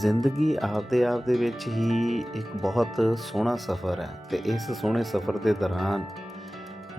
ਜ਼ਿੰਦਗੀ ਆਪਦੇ ਆਪ ਦੇ ਵਿੱਚ ਹੀ ਇੱਕ ਬਹੁਤ ਸੋਹਣਾ ਸਫ਼ਰ ਹੈ ਤੇ ਇਸ ਸੋਹਣੇ ਸਫ਼ਰ ਦੇ ਦੌਰਾਨ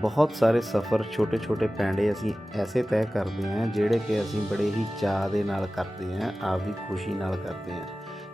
ਬਹੁਤ ਸਾਰੇ ਸਫ਼ਰ ਛੋਟੇ-ਛੋਟੇ ਪੈਂਡੇ ਅਸੀਂ ਐਸੇ ਤੈਅ ਕਰਦੇ ਹਾਂ ਜਿਹੜੇ ਕਿ ਅਸੀਂ ਬੜੇ ਹੀ ਚਾਅ ਦੇ ਨਾਲ ਕਰਦੇ ਹਾਂ, ਆਪਦੀ ਖੁਸ਼ੀ ਨਾਲ ਕਰਦੇ ਹਾਂ।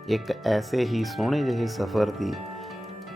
ਇੱਕ ਐਸੇ ਹੀ ਸੋਹਣੇ ਜਿਹੇ ਸਫ਼ਰ ਦੀ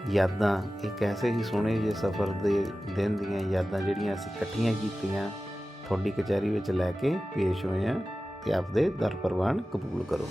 ਯਾਦਾਂ, ਇੱਕ ਐਸੇ ਹੀ ਸੋਹਣੇ ਜਿਹੇ ਸਫ਼ਰ ਦੇ ਦਿਨ ਦੀਆਂ ਯਾਦਾਂ ਜਿਹੜੀਆਂ ਅਸੀਂ ਇਕੱਠੀਆਂ ਕੀਤੀਆਂ, ਤੁਹਾਡੀ ਕਚਹਿਰੀ ਵਿੱਚ ਲੈ ਕੇ ਪੇਸ਼ ਹੋਏ ਹਾਂ ਤੇ ਆਪਦੇ ਦਰ ਪ੍ਰਵਾਨ ਕਬੂਲ ਕਰੋ।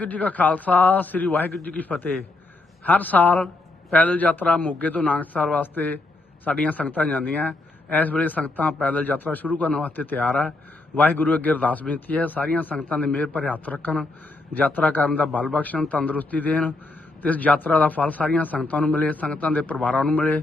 ਵਾਹਿਗੁਰੂ ਜੀ ਕਾ ਖਾਲਸਾ, ਸ੍ਰੀ ਵਾਹਿਗੁਰੂ ਜੀ ਕੀ ਫਤਿਹ। ਹਰ ਸਾਲ ਪੈਦਲ ਯਾਤਰਾ ਮੋਗੇ ਤੋਂ ਨਾਨਕਸਰ ਵਾਸਤੇ ਸਾਡੀਆਂ ਸੰਗਤਾਂ ਜਾਂਦੀਆਂ। ਇਸ ਵੇਲੇ ਸੰਗਤਾਂ ਪੈਦਲ ਯਾਤਰਾ ਸ਼ੁਰੂ ਕਰਨ ਵਾਸਤੇ ਤਿਆਰ ਹੈ ਵਾਹਿਗੁਰੂ ਅੱਗੇ ਅਰਦਾਸ ਬੇਨਤੀ ਹੈ, ਸਾਰੀਆਂ ਸੰਗਤਾਂ ਦੇ ਮਿਹਰ ਭਰੇ ਹੱਥ ਰੱਖਣ। ਯਾਤਰਾ ਕਰਨ ਦਾ ਬਲ ਬਖਸ਼ਣ, ਤੰਦਰੁਸਤੀ ਦੇਣ। ਤੇ ਇਸ ਯਾਤਰਾ ਦਾ ਫਲ ਸਾਰੀਆਂ ਸੰਗਤਾਂ ਨੂੰ ਮਿਲੇ, ਸੰਗਤਾਂ ਦੇ ਪਰਿਵਾਰਾਂ ਨੂੰ ਮਿਲੇ।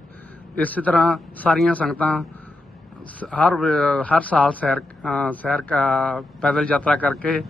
ਤੇ ਇਸੇ ਤਰ੍ਹਾਂ ਸਾਰੀਆਂ ਸੰਗਤਾਂ ਸ- ਹਰ ਹਰ ਸਾਲ ਸੈਰ ਸੈਰ ਕਾ- ਪੈਦਲ ਯਾਤਰਾ ਕਰਕੇ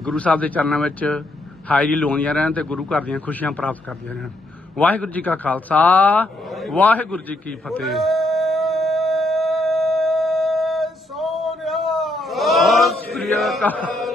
ਗੁਰੂ ਸਾਹਿਬ ਦੇ ਚਰਨਾਂ ਵਿੱਚ ਹਾਜ਼ਰੀ ਲਾਉਂਦੀਆਂ ਰਹਿਣ ਤੇ ਗੁਰੂ ਘਰ ਦੀਆਂ ਖੁਸ਼ੀਆਂ ਪ੍ਰਾਪਤ ਕਰਦੀਆਂ ਰਹਿਣ। ਵਾਹਿਗੁਰੂ ਜੀ ਕਾ ਖਾਲਸਾ ਵਾਹਿਗੁਰੂ ਜੀ ਕੀ ਫਤਿਹ। ਸਤਿ ਸ੍ਰੀ ਅਕਾਲ।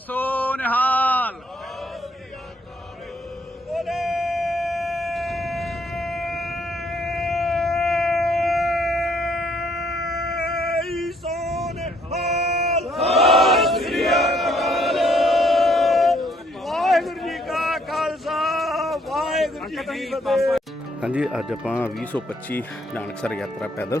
ਹਾਂਜੀ, ਅੱਜ ਆਪਾਂ 2025 ਨਾਨਕਸਰ ਯਾਤਰਾ ਪੈਦਲ।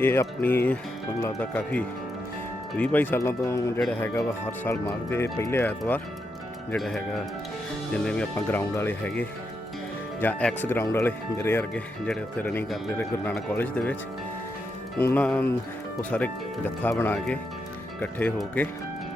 ਇਹ ਆਪਣੀ ਮੈਨੂੰ ਲੱਗਦਾ ਕਾਫੀ 20 22 ਸਾਲਾਂ ਤੋਂ ਜਿਹੜਾ ਹੈਗਾ ਵਾ, ਹਰ ਸਾਲ ਮਾਘ ਦੇ ਪਹਿਲੇ ਐਤਵਾਰ ਜਿਹੜਾ ਹੈਗਾ, ਜਿੰਨੇ ਵੀ ਆਪਾਂ ਗਰਾਊਂਡ ਵਾਲੇ ਹੈਗੇ ਜਾਂ ਐਕਸ ਗਰਾਊਂਡ ਵਾਲੇ ਮੇਰੇ ਵਰਗੇ ਜਿਹੜੇ ਉੱਥੇ ਰਨਿੰਗ ਕਰਦੇ ਰਹੇ ਗੁਰੂ ਨਾਨਕ ਕਾਲਜ ਦੇ ਵਿੱਚ, ਉਹਨਾਂ ਉਹ ਸਾਰੇ ਜੱਥਾ ਬਣਾ ਕੇ ਇਕੱਠੇ ਹੋ ਕੇ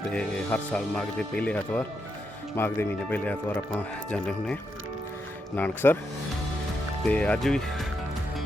ਤੇ ਹਰ ਸਾਲ ਮਾਘ ਦੇ ਪਹਿਲੇ ਐਤਵਾਰ, ਮਾਘ ਦੇ ਮਹੀਨੇ ਪਹਿਲੇ ਐਤਵਾਰ ਆਪਾਂ ਜਾਂਦੇ ਹੁੰਦੇ ਹਾਂ ਨਾਨਕਸਰ। ਤੇ ਅੱਜ ਵੀ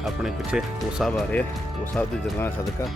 ਆਪਣੇ ਪਿੱਛੇ ਉਹ ਸਾਹਿਬ ਆ ਰਹੇ ਆ। ਉਹ ਸਾਹਿਬ ਦੇ ਜਨਾਂ ਸਦਕਾ।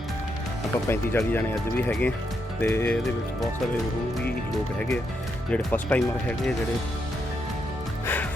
ਆਪਾਂ 35 40 ਜਾਣੇ ਅੱਜ ਵੀ ਹੈਗੇ ਆ ਤੇ ਇਹਦੇ ਵਿੱਚ ਬਹੁਤ ਸਾਰੇ ਉਹ ਵੀ ਲੋਕ ਹੈਗੇ ਜਿਹੜੇ ਫਸਟ ਟਾਈਮਰ ਹੈਗੇ ਆ, ਜਿਹੜੇ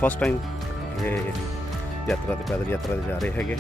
ਫਸਟ ਟਾਈਮ ਇਹ ਯਾਤਰਾ ਤੇ ਪੈਦਲ ਯਾਤਰਾ ਤੇ ਜਾ ਰਹੇ ਹੈਗੇ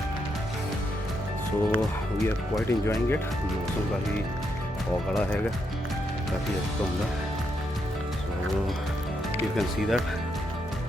so we are quite enjoying it ਮੌਸਮ ਕਾਫੀ ਫੌਗ ਵਾਲਾ ਹੈਗਾ ਕਾਫੀ ਅੱਛਾ ਹੁੰਦਾ so you can see that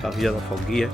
ਕਾਫੀ ਜ਼ਿਆਦਾ ਫੌਗੀ ਹੈ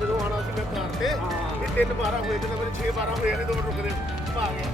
ਜਦੋਂ ਆਣਾ ਸੀ ਮੈਂ ਕਾਰ ਤੇ ਇਹ ਤਿੰਨ 12 ਹੋਏ ਤੇ ਮੇਰੇ 6 12 ਹੋਏ ਨੇ ਦੋ ਮਿੰਟ ਰੁਕਦੇ ਆ ਗਿਆ।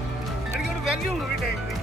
ਯਾਨੀ ਕਿ ਹੁਣ ਵੈਲਿਊ ਹੋ ਗਈ ਟਾਈਮ ਦੀ।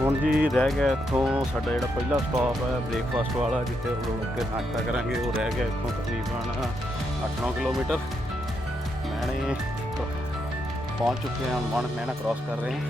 ਹੁਣ ਜੀ ਰਹਿ ਗਿਆ ਇੱਥੋਂ ਸਾਡਾ ਜਿਹੜਾ ਪਹਿਲਾ ਸਟਾਪ ਹੈ ਬ੍ਰੇਕਫਾਸਟ ਵਾਲਾ, ਜਿੱਥੇ ਰੁਕ ਕੇ ਨਾਸ਼ਤਾ ਕਰਾਂਗੇ, ਉਹ ਰਹਿ ਗਿਆ ਇੱਥੋਂ ਤਕਰੀਬਨ 8-9 ਕਿਲੋਮੀਟਰ। ਮੈਨੇ ਪਹੁੰਚ ਚੁੱਕੇ ਹਾਂ, ਮਨ ਮੈਨਾ ਕ੍ਰਾਸ ਕਰ ਰਹੇ ਹਾਂ।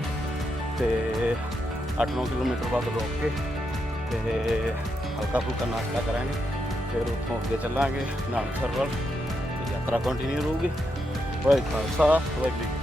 ਤੇ 8-9 ਕਿਲੋਮੀਟਰ ਬਾਅਦ ਰੁਕ ਕੇ ਤੇ ਹਲਕਾ ਫੁਲਕਾ ਨਾਸ਼ਤਾ ਕਰਾਂਗੇ, ਫਿਰ ਉੱਥੋਂ ਅੱਗੇ ਚੱਲਾਂਗੇ ਨਾਨਕਸਰ ਵੱਲ ਯਾਤਰਾ ਕੰਟੀਨਿਊ ਰਹੂਗੀ। ਵਾਹਿਗੁਰੂ ਖਾਲਸਾ, ਵਾਹਿਗੁਰੂ ਜੀ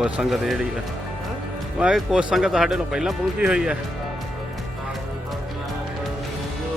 ਕੀ ਕੋਈ ਸੰਗਤ ਜਿਹੜੀ ਹੈ ਮੈਂ ਕਿਹਾ ਕੋਈ ਸੰਗਤ ਸਾਡੇ ਨੂੰ ਪਹਿਲਾਂ ਪਹੁੰਚੀ ਹੋਈ ਹੈ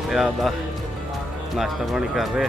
ਤੇ ਆਪਦਾ ਨਾਸ਼ਤਾ ਪਾਣੀ ਕਰ ਰਹੇ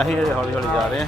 ਅਸੀਂ ਅਜੇ ਹੌਲੀ ਹੌਲੀ ਜਾ ਰਹੇ ਹਾਂ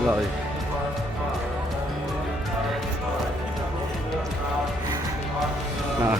ਲਓ ਜੀ। ਹਾਂ।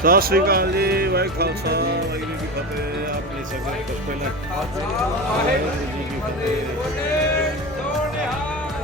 ਸਤਿ ਸ੍ਰੀ ਅਕਾਲ ਜੀ, ਵਾਹਿਗੁਰੂ ਖਾਲਸਾ, ਵਾਹਿਗੁਰੂ ਜੀ ਫਤਿਹ ਆਪਣੀ ਸੰਗਤ ਕੁਝ ਪਹਿਲਾਂ ਵਾਹਿਗੁਰੂ ਜੀ ਕੀ ਫਤਿਹ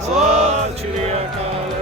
ਸਤਿ ਸ੍ਰੀ ਅਕਾਲ।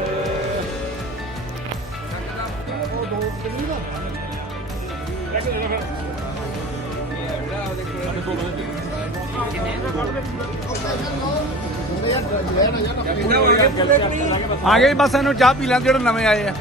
ਆ ਗਏ ਬਸ ਇਹਨੂੰ ਚਾਹ ਪੀ ਲੈਣ ਜਿਹੜੇ ਨਵੇਂ ਆਏ ਆ।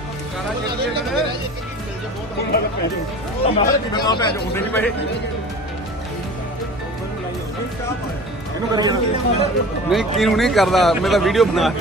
ਨਹੀਂ ਕਿਉਂ ਨਹੀਂ ਕਰਦਾ? ਮੈਂ ਤਾਂ ਵੀਡੀਓ ਬਣਾ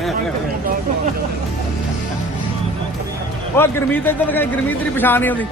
ਉਹ ਗਰਮੀਤ ਇੱਧਰ ਲਗਾਈ ਗਰਮੀਤ ਦੀ ਪਛਾਣ ਨਹੀਂ ਆਉਂਦੀ।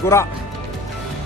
ਗੋਰਾ।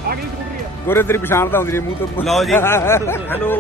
ਆ ਗਈ ਸਕੂਟਰੀ ਗੋਰੇ ਤੇਰੀ ਪਛਾਣ ਤਾਂ ਹੁੰਦੀ ਨਹੀਂ ਮੂੰਹ ਤੋਂ। ਲਓ ਜੀ। ਹੈਲੋ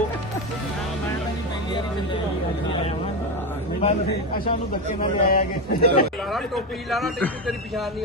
ਅੱਛਾ ਉਹਨੂੰ ਬੱਚੇ ਨਾਲ ਲਿਆਇਆ ਕਿ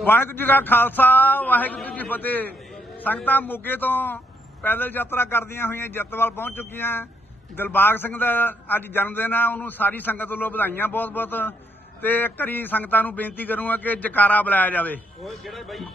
ਵਾਹਿਗੁਰੂ ਜੀ ਕਾ ਖਾਲਸਾ, ਵਾਹਿਗੁਰੂ ਜੀ ਫਤਿਹ। ਸੰਗਤਾਂ ਮੋਗੇ ਤੋਂ ਪੈਦਲ ਯਾਤਰਾ ਕਰਦੀਆਂ ਹੋਈਆਂ ਜੱਤਵਾਲ ਪਹੁੰਚ ਚੁੱਕੀਆਂ ਦਿਲਬਾਗ ਸਿੰਘ ਦਾ ਅੱਜ ਜਨਮ ਦਿਨ ਹੈ, ਉਹਨੂੰ ਸਾਰੀ ਸੰਗਤ ਵੱਲੋਂ ਵਧਾਈਆਂ ਬਹੁਤ ਬਹੁਤ ਤੇ ਇੱਕ ਵਾਰੀ ਸੰਗਤਾਂ ਨੂੰ ਬੇਨਤੀ ਕਰੂੰਗਾ ਕਿ ਜਕਾਰਾ ਬੁਲਾਇਆ ਜਾਵੇ।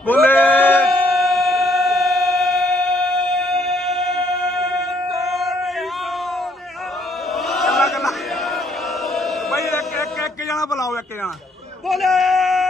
ਬੋਲੇ ਇੱਕ ਇੱਕ ਜਣਾ ਬੁਲਾਓ ਇੱਕ ਜਣਾ। ਇੱਕ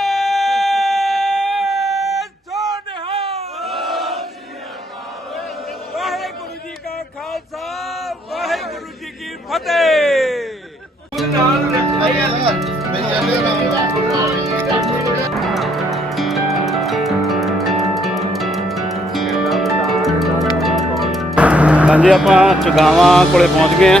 ਹਾਂਜੀ, ਆਪਾਂ ਚੁਗਾਵਾਂ ਕੋਲੇ ਪਹੁੰਚ ਗਏ ਆ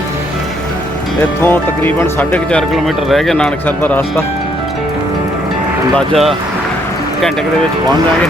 ਇੱਥੋਂ ਤਕਰੀਬਨ 4.5 ਕਿਲੋਮੀਟਰ ਰਹਿ ਗਿਆ ਨਾਨਕਸਰ ਦਾ ਰਸਤਾ। ਅੰਦਾਜ਼ਾ ਘੰਟੇ ਦੇ ਵਿੱਚ ਪਹੁੰਚ ਜਾਾਂਗੇ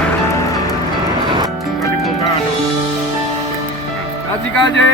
ਅੱਜ ਕਾ ਜੇ?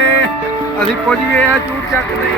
ਅਸੀਂ ਪੁੱਜ ਗਏ ਆ ਚੂੜ ਚੱਕ ਦੇ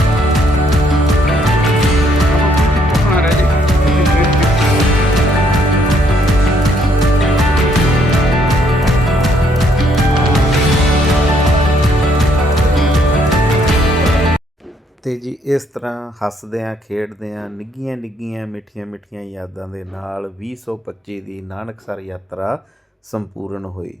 ਤੇ ਜੀ ਇਸ ਤਰ੍ਹਾਂ ਹੱਸਦਿਆਂ ਖੇਡਦਿਆਂ ਨਿੱਗੀਆਂ ਨਿੱਗੀਆਂ ਮਿੱਠੀਆਂ ਮਿੱਠੀਆਂ ਯਾਦਾਂ ਦੇ ਨਾਲ 2025 ਦੀ ਨਾਨਕਸਰ ਯਾਤਰਾ ਸੰਪੂਰਨ ਹੋਈ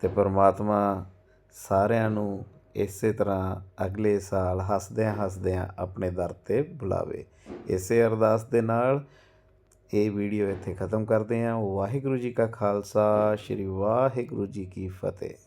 ਤੇ ਪਰਮਾਤਮਾ ਸਾਰਿਆਂ ਨੂੰ ਇਸੇ ਤਰ੍ਹਾਂ ਅਗਲੇ ਸਾਲ ਹੱਸਦਿਆਂ ਹੱਸਦਿਆਂ ਆਪਣੇ ਦਰ ਤੇ ਬੁਲਾਵੇ। ਇਸੇ ਅਰਦਾਸ ਦੇ ਨਾਲ ਇਹ ਵੀਡੀਓ ਇੱਥੇ ਖਤਮ ਕਰਦੇ ਹਾਂ। ਵਾਹਿਗੁਰੂ ਜੀ ਕਾ ਖਾਲਸਾ, ਸ੍ਰੀ ਵਾਹਿਗੁਰੂ ਜੀ ਕੀ ਫਤਿਹ।